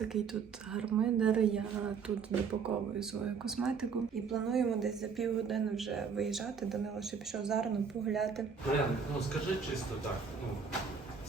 такий тут гармидер. Я тут допаковую свою косметику і плануємо десь за півгодини вже виїжджати. Данило ще пішов зарано погуляти. Мар'ян, ну скажи чисто так, ну,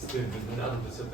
з тим від 0 до 10.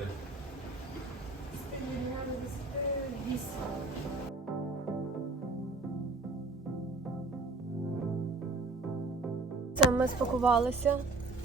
Це ми спакувалися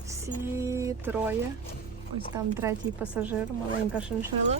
всі троє. Ось там третій пасажир, маленька шиншила.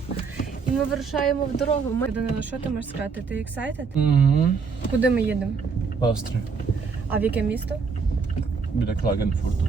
І ми вирушаємо в дорогу. Ми Данило, що ти можеш сказати? Ти excited? Угу. Куди ми їдемо? В Австрію. А в яке місто? Біля Клагенфурту.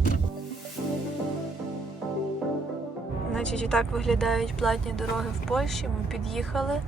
Значить, і так виглядають платні дороги в Польщі. Ми під'їхали.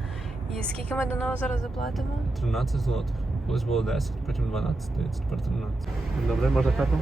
І скільки ми до нього зараз заплатимо? 13 злотих. Колись було 10, потім 12, здається, тепер 13. Добре, можна капу?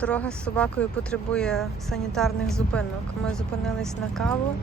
Дорога з собакою потребує санітарних зупинок. Ми зупинились на каву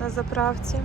на заправці.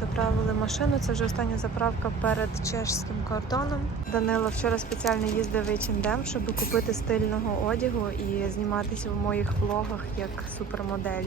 Заправили машину. Це вже остання заправка перед чешським кордоном. Данило вчора спеціально їздив H&M, щоб купити стильного одягу і зніматися в моїх влогах як супермодель.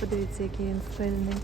Подивіться, який він стильний.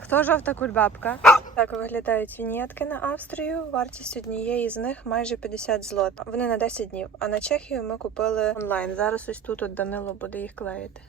Хто жовта кульбабка? Так виглядають вінєтки на Австрію. Вартість однієї з них майже 50 злот. Вони на 10 днів. А на Чехію ми купили онлайн. Зараз ось тут от Данило буде їх клеїти.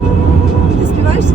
Ти співаєш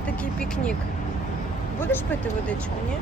Хочеш? Такий пікнік. Будеш пити водичку, ні?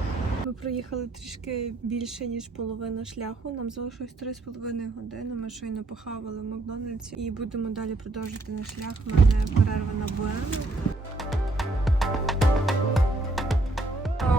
Ми проїхали трішки більше, ніж половина шляху. Нам залишилось 3,5 години. Ми щойно похавали в Макдональдсі і будемо далі продовжити наш шлях. У мене перерва на буену.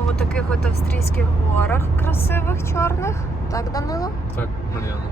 У таких от австрійських горах красивих чорних. Так, Данило? Так, Мар'яна.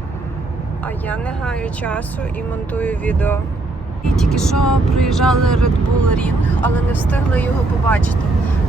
А я не гаю часу і монтую відео. І тільки що проїжджали Red Bull Ring, але не встигли його побачити.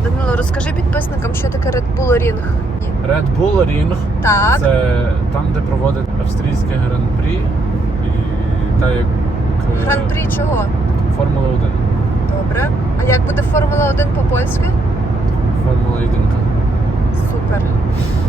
Данило, розкажи підписникам, що таке Red Bull Ring. Red Bull Ring Так. це там, де проводять австрійське гран-прі. І так як е, Гран-прі чого? Формула 1. Добре. А як буде Формула 1 по-польськи? Формула 1. Супер.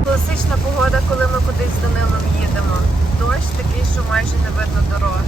Класична погода, коли ми кудись з Данилом їдемо. Дощ такий, що майже не видно дороги.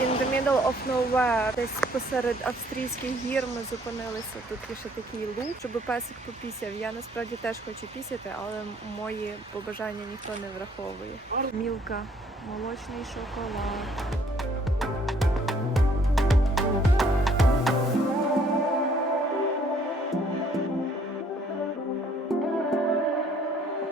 In the middle of nowhere, десь посеред австрійських гір ми зупинилися. Тут є ще такий луг, щоб песик попісяв. Я насправді теж хочу пісяти, але мої побажання ніхто не враховує. Мілка, молочний шоколад.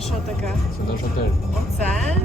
А що таке? це наш готель. Оце?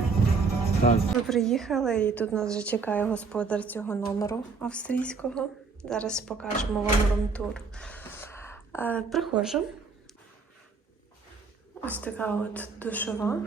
Так. Ми приїхали і тут нас вже чекає господар цього номеру австрійського. Зараз покажемо вам румтур. Е, приходжу. Ось така от душова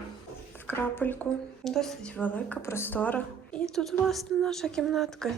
в крапельку. Досить велика, простора. І тут, власне, наша кімнатка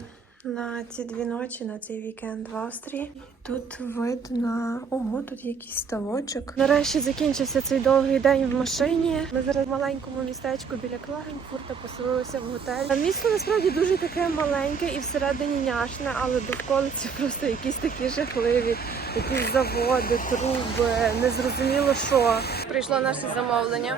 на ці дві ночі, на цей вікенд в Австрії. Тут вид на ого, тут якийсь ставочок. Нарешті закінчився цей довгий день в машині. Ми зараз в маленькому містечку біля Клагенфурта поселилися в готель. Місто насправді дуже таке маленьке і всередині няшне, але довколиці просто якісь такі жахливі, якісь заводи, труби, незрозуміло що. Прийшло наше замовлення.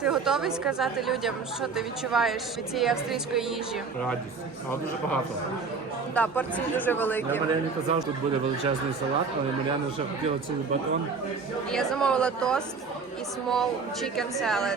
Ти готовий сказати людям, що ти відчуваєш від цієї австрійської їжі? Радість. Але дуже багато. Да, порції дуже великі. Я казав, що тут буде величезний салат, але Мар'яна вже хотіла цілий батон. Я замовила тост і small chicken salad.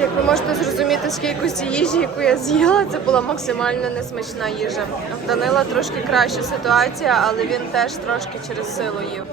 Як ви можете зрозуміти з кількості їжі, яку я з'їла, це була максимально несмачна їжа. В Данила трошки краща ситуація, але він теж трошки через силу їв.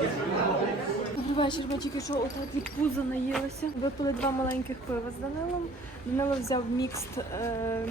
Вечір. Ми тільки що отак від пуза наїлися. Випили два маленьких пива з Данилом. Данило взяв мікст е,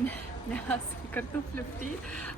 м'ясо і картоплю фрі,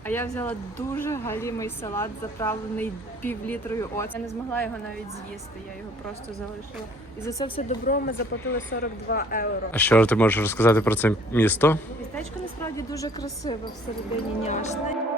а я взяла дуже галімий салат, заправлений півлітрою оцту. Я не змогла його навіть з'їсти, я його просто залишила. І за це все добро ми заплатили 42 євро. А що ти можеш розказати про це місто? Містечко насправді дуже красиве всередині няшне.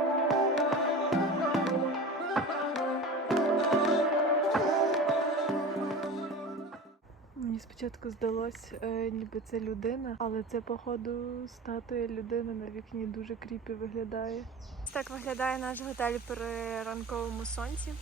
Спочатку здалось, е, ніби це людина, але це, походу, статуя людини на вікні дуже кріпі виглядає. Так виглядає наш готель при ранковому сонці.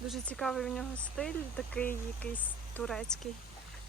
Дуже цікавий в нього стиль, такий якийсь турецький.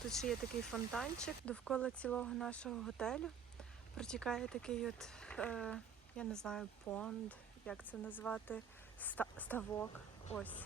Тут ще є такий фонтанчик довкола цілого нашого готелю. Протікає такий от, е, я не знаю, понд, як це назвати, ста- ставок. Ось.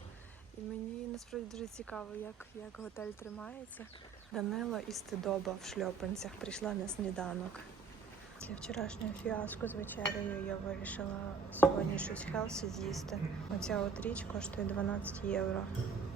І мені насправді дуже цікаво, як, як готель тримається. Данило і Стидоба в шльопанцях прийшла на сніданок. Після вчорашнього фіаско з вечерею я вирішила сьогодні щось хелсі з'їсти. Оця от річ коштує 12 євро.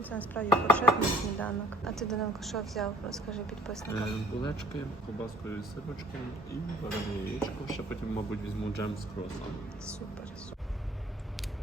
Це насправді фуршетний сніданок. А ти Данилко що взяв? Розкажи підписникам. Булечки, колбаскою і сирочком і варене яєчко. Ще потім, мабуть, візьму джем з круасаном. Супер.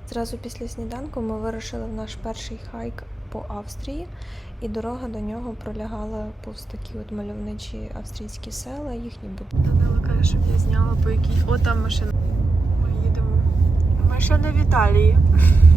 Зразу після сніданку ми вирушили в наш перший хайк по Австрії, і дорога до нього пролягала повз такі от мальовничі австрійські села, їхні будинки. Данила каже, щоб я зняла по якій. О, там машина. Ми їдемо. Ми ще не в Італії.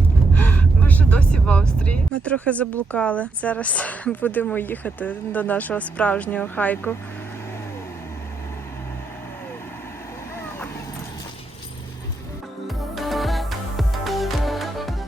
Ми ще досі в Австрії. Ми трохи заблукали. Зараз будемо їхати до нашого справжнього хайку.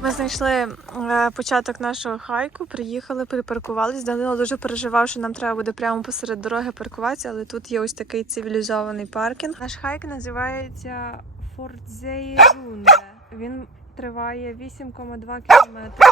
Ми знайшли е, початок нашого хайку, приїхали, припаркувались. Данило дуже переживав, що нам треба буде прямо посеред дороги паркуватися, але тут є ось такий цивілізований паркінг. Наш хайк називається Фортзейрунде. Він триває 8,2 кілометри.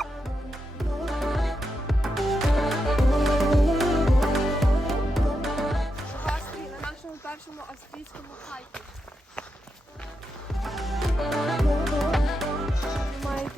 На нашому першому австрійському хайку.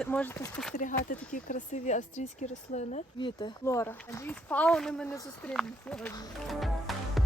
Можете спостерігати такі красиві австрійські рослини. Квіти, флора. Надіюсь, фауни ми не зустрінемо сьогодні.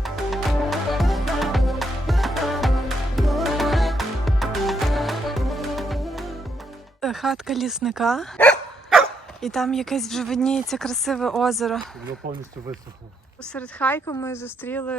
Е, Хатка лісника. І там якесь вже видніється красиве озеро. Воно повністю висохло. Серед хайку ми зустріли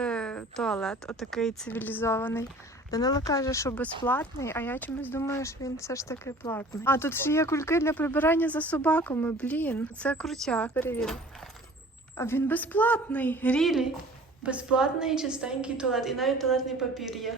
туалет, отакий цивілізований. Данило каже, що безплатний, а я чомусь думаю, що він все ж таки платний. А тут ще є кульки для прибирання за собаками. Блін, це крутяк. Перевір. А він безплатний. Рілі. Безплатний чистенький туалет. І навіть туалетний папір є.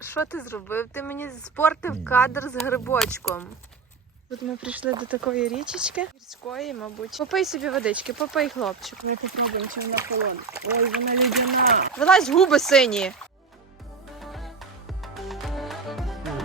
Що ти зробив? Ти мені спортив кадр з грибочком. Тут ми прийшли до такої річечки гірської, мабуть. Попий собі водички, попий хлопчик. Ми попробуємо, чи вона холодна. Ой, вона лідяна. Вилазь губи сині.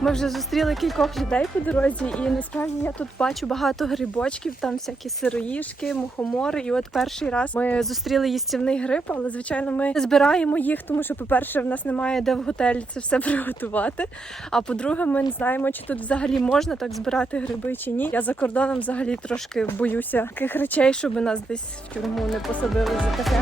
Ми вже зустріли кількох людей по дорозі, і насправді я тут бачу багато грибочків, там всякі сироїшки, мухомори. І от перший раз ми зустріли їстівний гриб, але звичайно ми збираємо їх, тому що, по-перше, в нас немає де в готелі це все приготувати. А по-друге, ми не знаємо, чи тут взагалі можна так збирати гриби чи ні. Я за кордоном взагалі трошки боюся таких речей, щоб нас десь в тюрму не посадили за таке.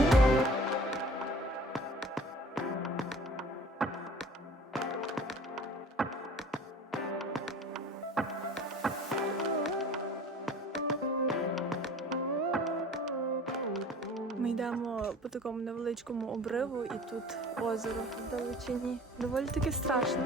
Невеличкому обриву, і тут озеро вдалечині. Доволі таки страшно.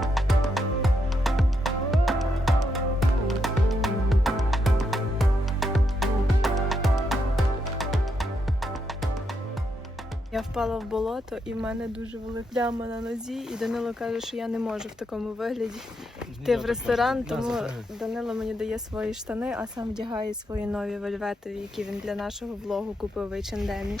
Я впала в болото, і в мене дуже велика пляма на нозі. І Данило каже, що я не можу в такому вигляді йти в ресторан, тому Данило мені дає свої штани, а сам вдягає свої нові вельветові, які він для нашого влогу купив в H&M.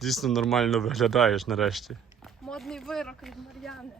Дійсно нормально виглядаєш нарешті. Модний вирок від Мар'яни.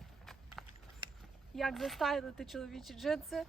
Як застайлити чоловічі джинси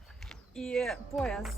і пояс.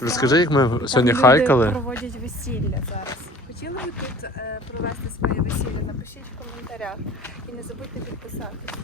Розкажи, як ми Там сьогодні люди хайкали. проводять весілля зараз. Хотіли ви тут е, провести своє весілля? Напишіть в коментарях і не забудьте підписатися.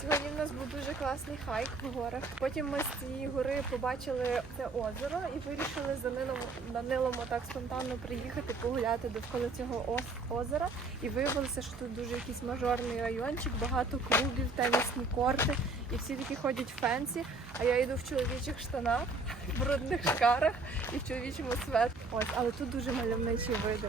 Сьогодні в нас був дуже класний хайк в горах. Потім ми з цієї гори побачили це озеро і вирішили за нилом на нилом так спонтанно приїхати погуляти довкола цього озера. І виявилося, що тут дуже якийсь мажорний райончик, багато клубів, тенісні корти, і всі такі ходять фенсі. А я йду в чоловічих штанах, в брудних шкарах і в чоловічому свет. Ось, але тут дуже мальовничі види,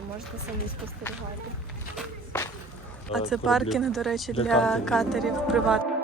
можете самі спостерігати. А це паркінг, до речі, для для катерів. приватних.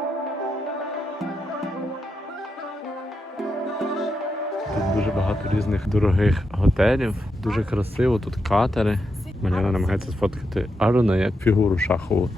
Тут дуже багато різних дорогих готелів, дуже красиво, тут катери. Маняна намагається сфоткати Арона як фігуру шахову.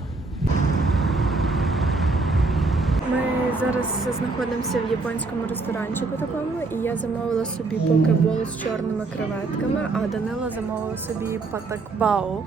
Ми зараз знаходимося в японському ресторанчику такому, і я замовила собі покебол з чорними креветками, а Данила замовила собі патакбао.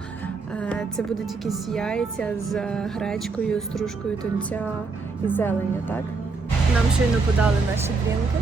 Е, Це будуть якісь яйця з гречкою, стружкою тунця і зелені, так? Нам щойно подали наші дрінки.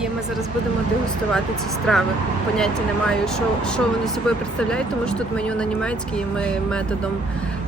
І ми зараз будемо дегустувати ці страви. Поняття не маю, що, що вони собою представляють, тому що тут меню на німецькій, і ми методом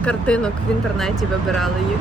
картинок в інтернеті вибирали їх.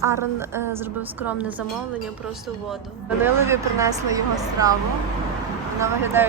Арон е, зробив скромне замовлення, просто воду. Данилові принесли його страву.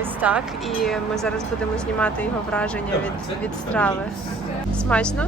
Ось так, і ми зараз будемо знімати його враження від, від страви. Смачно?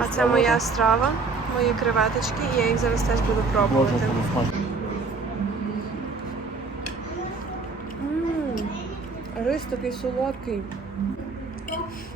А це моя страва, мої креветочки, і я їх зараз теж буду пробувати. Рис такий солодкий.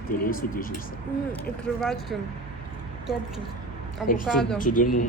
Ти рису тішишся. І креветки. Топчик. Авокадо. Цю дивну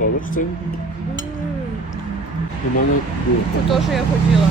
овоч цей? У мене було. Це те, що я хотіла.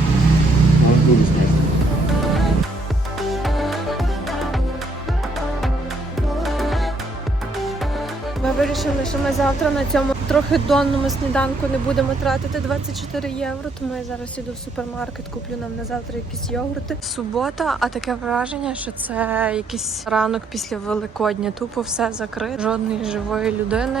Ми вирішили, що ми завтра на цьому трохи донному сніданку не будемо тратити 24 євро. Тому я зараз іду в супермаркет, куплю нам на завтра якісь йогурти. Субота, а таке враження, що це якийсь ранок після Великодня. Тупо все закрито, жодної живої людини.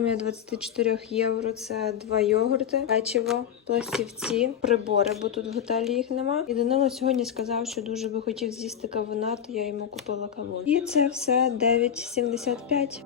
Економія 24 євро. Це два йогурти, печиво, пластівці, прибори, бо тут в готелі їх нема. І Данило сьогодні сказав, що дуже би хотів з'їсти кавуна, то я йому купила кавун. І це все 9,75.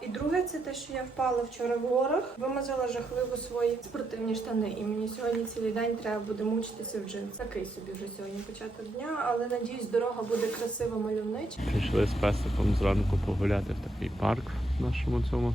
І друге, це те, що я впала вчора в горах, вимазала жахливо свої спортивні штани. І мені сьогодні цілий день треба буде мучитися в джинс. Такий собі вже сьогодні початок дня, але надіюсь, дорога буде красиво мальовнича. Прийшли з песиком зранку погуляти в такий парк в нашому цьому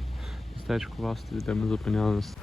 містечку в Австрії, де ми зупинялися.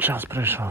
Час прийшов.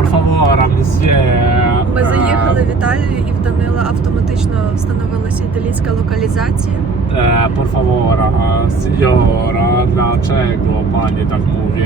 Por favor, мсьє. Ми заїхали в Італію і в Данила автоматично встановилася італійська локалізація. Por favor, signora, dlaczego pani tak mówi?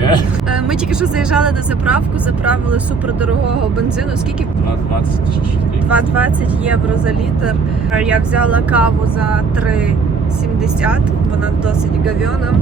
Е, Ми тільки що заїжджали на заправку, заправили супердорогого бензину. Скільки 2,20 2,20 євро за літр. Е, Я взяла каву за 3,70, вона досить гавьона.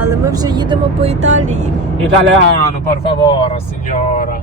Але ми вже їдемо по Італії. Italiano, por favor, signora.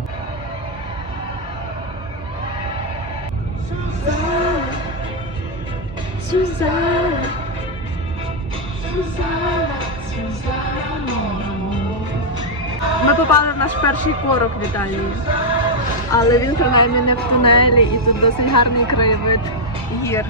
Ми попали в наш перший корок в Італії. Але він принаймні не в тунелі і тут досить гарний краєвид гір.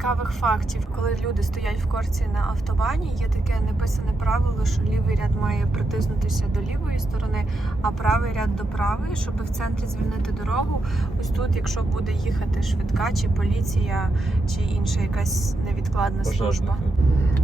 Цікавих фактів. Коли люди стоять в корці на автобані, є таке неписане правило, що лівий ряд має притиснутися до лівої сторони, а правий ряд до правої, щоб в центрі звільнити дорогу. Ось тут, якщо буде їхати швидка, чи поліція, чи інша якась невідкладна служба.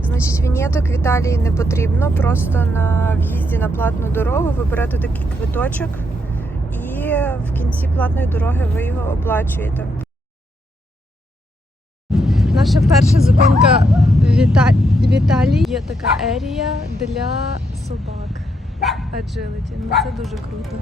Значить, вінєток в Італії не потрібно. Просто на в'їзді на платну дорогу ви берете такий квиточок, і в кінці платної дороги ви його оплачуєте. Наша перша зупинка в, Іта... в Італії є така ерія для собак. Agility. Ну це дуже круто.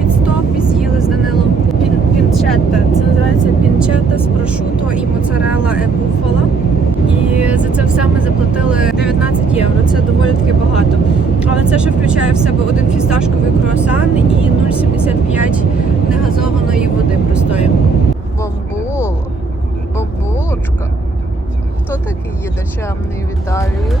Хто такий їде чемний в Італію?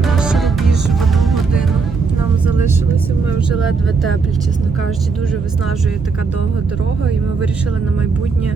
Наш рубіж одну годину. Нам залишилося. Ми вже ледве теплі, чесно кажучи, дуже виснажує така довга дорога, і ми вирішили на майбутнє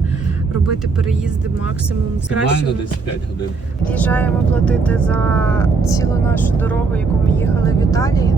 робити переїзди максимум Максимально десь 5 годин. З'їжджаємо платити за цілу нашу дорогу, яку ми їхали в Італії.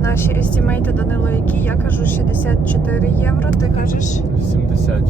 Наші естімейти Данило, які я кажу 64 євро. Ти кажеш 70.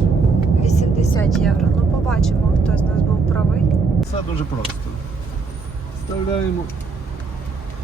80 євро. Ну побачимо, хто з нас був правий. Все дуже просто. Вставляємо.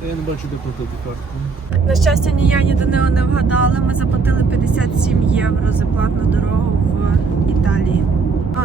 Я не бачу, де платити карткою. На щастя, ні я, ні Данило не вгадали. Ми заплатили 57 євро за платну дорогу в Італії.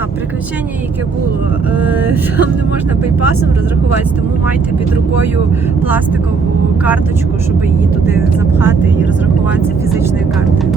А, приключення, яке було. Е, там не можна пейпасом розрахуватися, тому майте під рукою пластикову карточку, щоб її туди запхати і розрахуватися фізичною картою.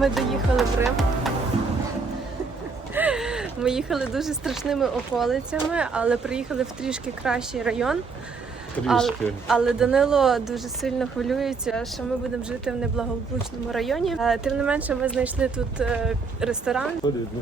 Ми доїхали в Рим. Ми їхали дуже страшними околицями, але приїхали в трішки кращий район. Трішки. Але Данило дуже сильно хвилюється, що ми будемо жити в неблагополучному районі. Е, Тим не менше, ми знайшли тут е, ресторан,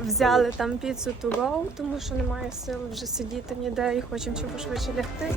взяли там піцу to go, тому що немає сил вже сидіти ніде і хочемо щоб пошвидше лягти.